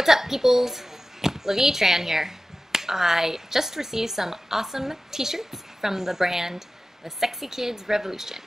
What's up, peoples? Levy Tran here. I just received some awesome t-shirts from the brand The Sexy Kids Revolution,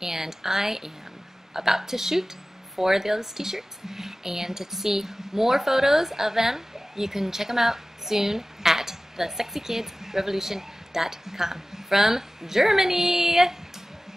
and I am about to shoot for those t-shirts. And to see more photos of them, you can check them out soon at thesexykidsrevolution.com from Germany.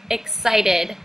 Excited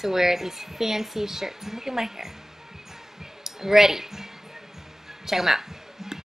to wear these fancy shirts. Look at my hair. I'm ready. Check them out.